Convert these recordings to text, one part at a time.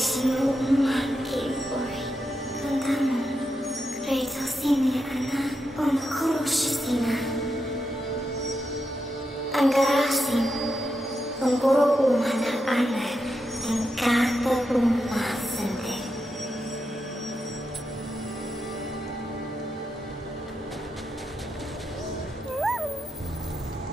Original monkey boy. Kantamu. Reito sine ana ono koroshitina. Angarasin. Pengkoro umana ana. Dan kata rumah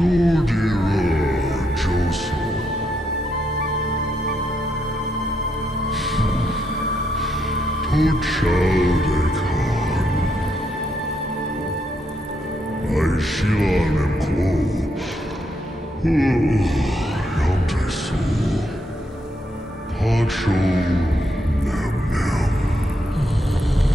Soldier.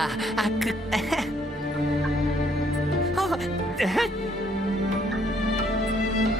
ああく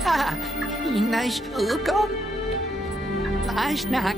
Ah, in der Spucke? Aschnack.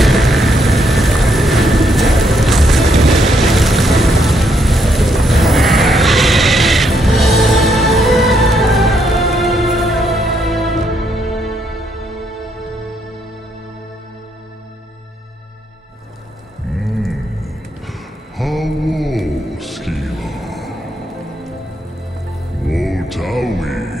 Towie.